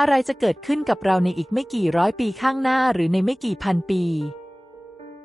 อะไรจะเกิดขึ้นกับเราในอีกไม่กี่ร้อยปีข้างหน้าหรือในไม่กี่พันปี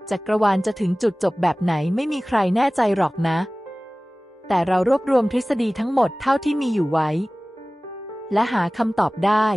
จักรวาลจะถึงจุดจบแบบไหนไม่มีใครแน่ใจหรอกนะ แต่เรารวบรวมทฤษฎีทั้งหมดเท่าที่มีอยู่ไว้ และหาคำตอบได้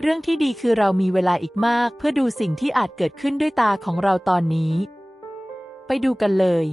เรื่องที่ดีคือเรามีเวลาอีกมากเพื่อดูสิ่งที่อาจเกิดขึ้นด้วยตาของเราตอนนี้ ไปดูกันเลย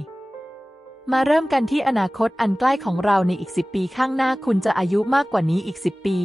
มาเริ่มกันที่อนาคตอันใกล้ของเราในอีก10ปีข้างหน้าคุณจะอายุมากกว่านี้อีก10ปี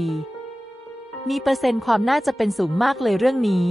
มีเปอร์เซ็นต์ความน่าจะเป็นสูงมากเลยเรื่องนี้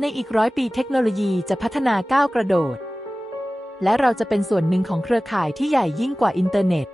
ในอีกร้อยปีเทคโนโลยีจะพัฒนาก้าวกระโดด และเราจะเป็นส่วนหนึ่งของเครือข่ายที่ใหญ่ยิ่งกว่าอินเทอร์เน็ต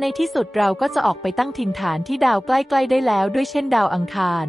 ในที่สุดเราก็จะออกไปตั้งถิ่นฐานที่ดาวใกล้ ๆ ได้แล้วด้วยเช่นดาวอังคาร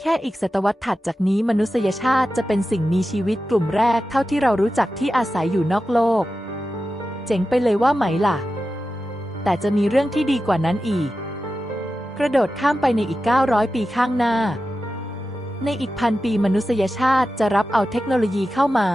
แค่อีกศตวรรษถัดจากนี้มนุษยชาติจะเป็นสิ่งมีชีวิตกลุ่มแรกเท่าที่เรารู้จักที่อาศัยอยู่นอกโลก เจ๋งไปเลยว่าไหมล่ะ แต่จะมีเรื่องที่ดีกว่านั้นอีก กระโดดข้ามไปในอีก 900 ปีข้างหน้า ในอีกพันปีมนุษยชาติจะรับเอาเทคโนโลยีเข้ามา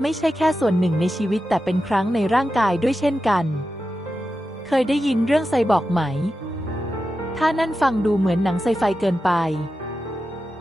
ไม่ใช่แค่ส่วนหนึ่งในชีวิตแต่เป็นครั้งในร่างกายด้วยเช่นกัน เคยได้ยินเรื่องไซบอร์กไหม ถ้านั่นฟังดูเหมือนหนังไซไฟเกินไป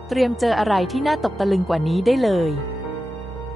เตรียมเจออะไรที่น่าตกตะลึงกว่านี้ได้เลย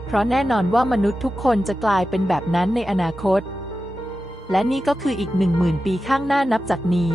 เพราะแน่นอนว่ามนุษย์ทุกคนจะกลายเป็นแบบนั้นในอนาคต และนี่ก็คืออีกหนึ่งหมื่นปีข้างหน้านับจากนี้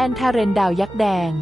แอนทาเรนดาวยักษ์แดง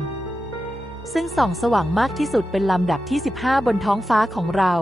ซึ่งส่องสว่างมากที่สุดเป็นลำดับที่ 15 บนท้องฟ้าของเรา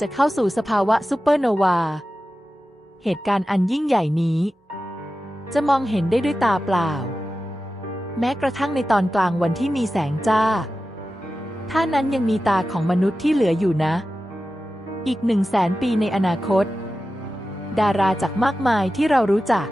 จะเข้าสู่สภาวะซูเปอร์โนวา เหตุการณ์อันยิ่งใหญ่นี้ จะมองเห็นได้ด้วยตาเปล่า แม้กระทั่งในตอนกลางวันที่มีแสงจ้า ถ้านั้นยังมีตาของมนุษย์ที่เหลืออยู่นะ อีกหนึ่งแสนปีในอนาคต ดาราจากมากมายที่เรารู้จัก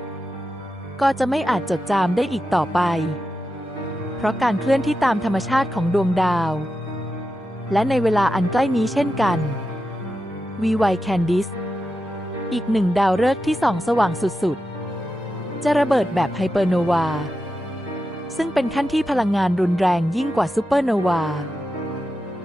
ก็จะไม่อาจจดจำได้อีกต่อไป เพราะการเคลื่อนที่ตามธรรมชาติของดวงดาว และในเวลาอันใกล้นี้เช่นกัน VY Candice อีกหนึ่งดาวฤกษ์ที่ส่องสว่างสุดๆ จะระเบิดแบบไฮเปอร์โนวา ซึ่งเป็นขั้นที่พลังงานรุนแรงยิ่งกว่าซูเปอร์โนวา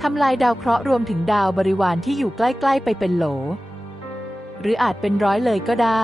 ทำลายดาวเคราะห์รวมถึงดาวบริวารที่อยู่ใกล้ ๆ ไปเป็นโหล หรืออาจเป็นร้อยเลยก็ได้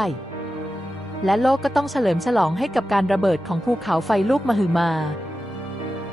และโลกก็ต้องเฉลิมฉลองให้กับการระเบิดของภูเขาไฟลูกมหึมา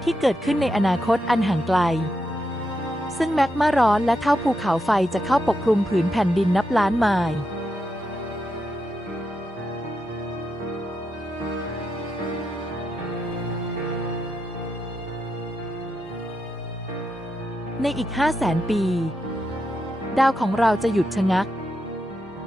ที่เกิดขึ้นในอนาคตอันห่างไกล ซึ่งแมกมาร้อนและเท่าภูเขาไฟจะเข้าปกคลุมผืนแผ่นดินนับล้านไมล์ในอีกห้าแสนปี ดาวของเราจะหยุดชะงัก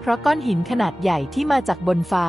เพราะก้อนหินขนาดใหญ่ที่มาจากบนฟ้า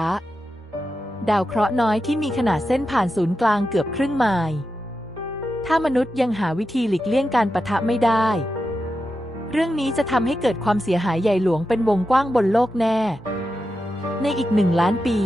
ดาวเคราะห์น้อยที่มีขนาดเส้นผ่านศูนย์กลางเกือบครึ่งไมล์ถ้ามนุษย์ยังหาวิธีหลีกเลี่ยงการปะทะไม่ได้ เรื่องนี้จะทำให้เกิดความเสียหายใหญ่หลวงเป็นวงกว้างบนโลกแน่ ในอีกหนึ่งล้านปี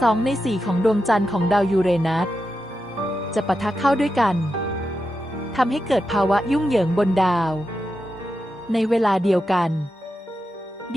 สองในสี่ของดวงจันทร์ของดาวยูเรนัสจะปะทะเข้าด้วยกันทำให้เกิดภาวะยุ่งเหยิงบนดาว ในเวลาเดียวกัน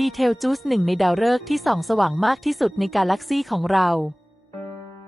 ดีเทลจูสหนึ่งในดาวฤกษ์ที่ส่องสว่างมากที่สุดในกาแล็กซีของเรา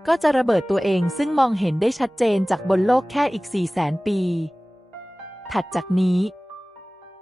ก็จะระเบิดตัวเองซึ่งมองเห็นได้ชัดเจนจากบนโลกแค่อีก 4 0 0แสนปี ถัดจากนี้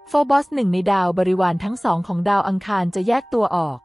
โฟบอสหนึ่งในดาวบริวารทั้งสองของดาวอังคารจะแยกตัวออก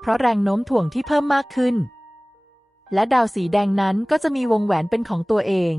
เพราะแรงโน้มถ่วงที่เพิ่มมากขึ้น และดาวสีแดงนั้นก็จะมีวงแหวนเป็นของตัวเอง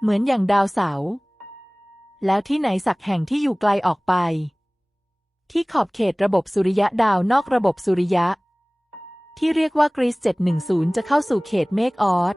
เหมือนอย่างดาวเสาร์แล้วที่ไหนสักแห่งที่อยู่ไกลออกไป ที่ขอบเขตระบบสุริยะดาวนอกระบบสุริยะ ที่เรียกว่ากรีซ710 จะเข้าสู่เขตเมกออส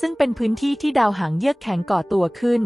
ซึ่งเป็นพื้นที่ที่ดาวหางเยือกแข็งก่อตัวขึ้น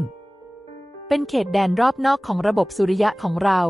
เป็นเขตแดนรอบนอกของระบบสุริยะของเรา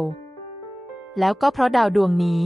แล้วก็เพราะดาวดวงนี้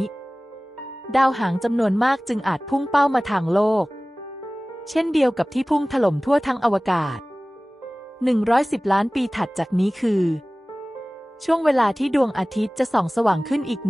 ดาวหางจำนวนมากจึงอาจพุ่งเป้ามาทางโลก เช่นเดียวกับที่พุ่งถล่มทั่วทั้งอวกาศ 110 ล้านปีถัดจากนี้คือ ช่วงเวลาที่ดวงอาทิตย์จะส่องสว่างขึ้นอีก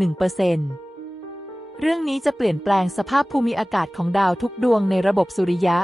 1%เรื่องนี้จะเปลี่ยนแปลงสภาพภูมิอากาศของดาวทุกดวงในระบบสุริยะ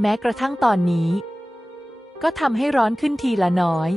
แม้กระทั่งตอนนี้ ก็ทำให้ร้อนขึ้นทีละน้อย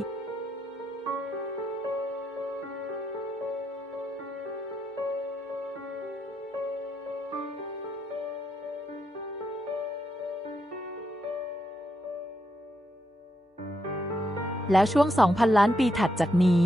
แล้วช่วง 2,000 ล้านปีถัดจากนี้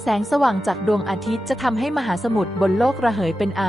แสงสว่างจากดวงอาทิตย์จะทำให้มหาสมุทรบนโลกระเหยเป็นไอ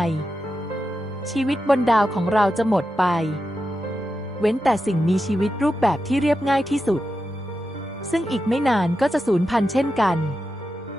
ชีวิตบนดาวของเราจะหมดไป เว้นแต่สิ่งมีชีวิตรูปแบบที่เรียบง่ายที่สุด ซึ่งอีกไม่นานก็จะสูญพันธุ์เช่นกัน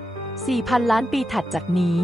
4,000 ล้านปีถัดจากนี้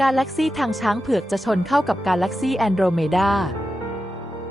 กาแล็กซี่ทางช้างเผือกจะชนเข้ากับกาแล็กซี่แอนโดรเมดา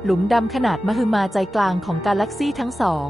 หลุมดำขนาดมหึมาใจกลางของกาแล็กซี่ทั้งสอง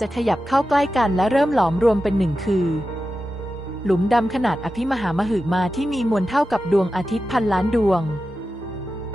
จะขยับเข้าใกล้กันและเริ่มหลอมรวมเป็นหนึ่งคือ หลุมดำขนาดอภิมหามหึมาที่มีมวลเท่ากับดวงอาทิตย์พันล้านดวง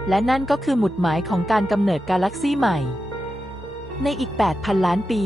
และนั่นก็คือหมุดหมายของการกำเนิดกาแล็กซี่ใหม่ ในอีก 8,000 ล้านปี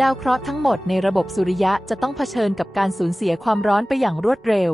ดาวเคราะห์ทั้งหมดในระบบสุริยะจะต้องเผชิญกับการสูญเสียความร้อนไปอย่างรวดเร็ว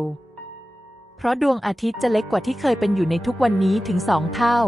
เพราะดวงอาทิตย์จะเล็กกว่าที่เคยเป็นอยู่ในทุกวันนี้ถึงสองเท่า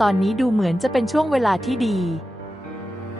ตอนนี้ดูเหมือนจะเป็นช่วงเวลาที่ดี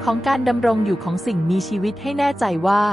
ของการดำรงอยู่ของสิ่งมีชีวิตให้แน่ใจว่า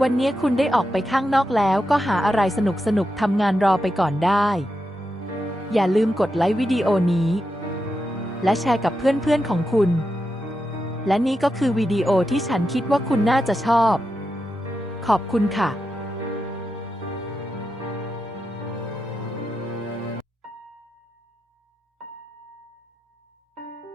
วันนี้คุณได้ออกไปข้างนอกแล้วก็หาอะไรสนุกสนุกทำงานรอไปก่อนได้ อย่าลืมกดไลค์วิดีโอนี้ และแชร์กับเพื่อนๆของคุณ และนี่ก็คือวิดีโอที่ฉันคิดว่าคุณน่าจะชอบ ขอบคุณค่ะ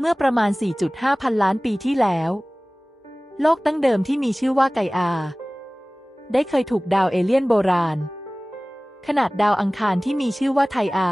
เมื่อประมาณ 4.5 พันล้านปีที่แล้ว โลกตั้งเดิมที่มีชื่อว่าไกอา ได้เคยถูกดาวเอเลี่ยนโบราณ ขนาดดาวอังคารที่มีชื่อว่าไทอา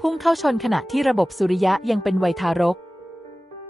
พุ่งเข้าชนขณะที่ระบบสุริยะยังเป็นวัยทารก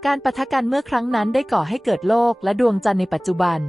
การปะทะกันเมื่อครั้งนั้นได้ก่อให้เกิดโลกและดวงจันทร์ในปัจจุบัน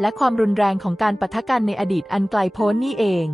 และความรุนแรงของการปะทะกันในอดีตอันไกลโพ้นนี่เอง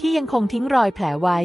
ที่ยังคงทิ้งรอยแผลไว้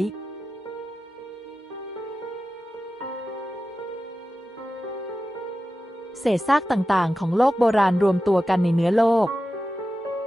เศษซากต่างๆ ของโลกโบราณรวมตัวกันในเนื้อโลก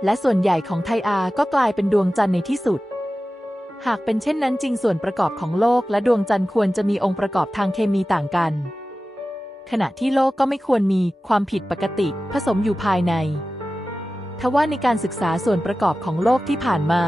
และส่วนใหญ่ของไทอาก็กลายเป็นดวงจันทร์ในที่สุด หากเป็นเช่นนั้นจริงส่วนประกอบของโลกและดวงจันทร์ควรจะมีองค์ประกอบทางเคมีต่างกัน ขณะที่โลกก็ไม่ควรมีความผิดปกติผสมอยู่ภายใน ทว่าในการศึกษาส่วนประกอบของโลกที่ผ่านมา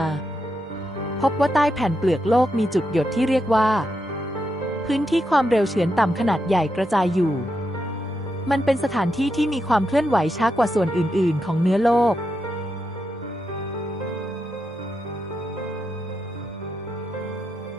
พบว่าใต้แผ่นเปลือกโลกมีจุดหยดที่เรียกว่า พื้นที่ความเร็วเฉือนต่ำขนาดใหญ่กระจายอยู่ มันเป็นสถานที่ที่มีความเคลื่อนไหวช้ากว่าส่วนอื่น ๆ ของเนื้อโลก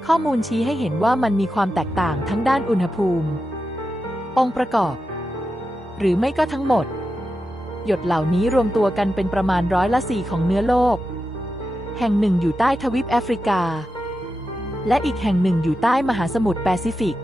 ข้อมูลชี้ให้เห็นว่ามันมีความแตกต่างทั้งด้านอุณหภูมิ องค์ประกอบ หรือไม่ก็ทั้งหมด หยดเหล่านี้รวมตัวกันเป็นประมาณร้อยละสี่ของเนื้อโลก แห่งหนึ่งอยู่ใต้ทวีปแอฟริกา และอีกแห่งหนึ่งอยู่ใต้มหาสมุทรแปซิฟิก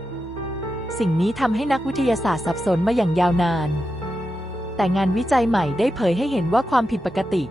สิ่งนี้ทำให้นักวิทยาศาสตร์สับสนมาอย่างยาวนาน แต่งานวิจัยใหม่ได้เผยให้เห็นว่าความผิดปกติ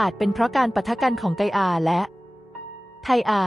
อาจเป็นเพราะการปะทะกันของไกอาและไทอา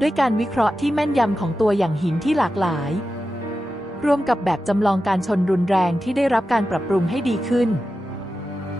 ด้วยการวิเคราะห์ที่แม่นยำของตัวอย่างหินที่หลากหลาย รวมกับแบบจำลองการชนรุนแรงที่ได้รับการปรับปรุงให้ดีขึ้น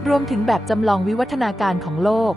รวมถึงแบบจำลองวิวัฒนาการของโลก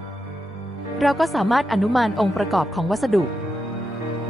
เราก็สามารถอนุมานองค์ประกอบของวัสดุ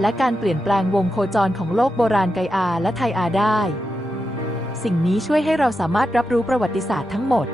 และการเปลี่ยนแปลงวงโคจรของโลกโบราณไกอาและไทอาได้ สิ่งนี้ช่วยให้เราสามารถรับรู้ประวัติศาสตร์ทั้งหมด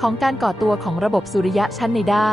ของการก่อตัวของระบบสุริยะชั้นในได้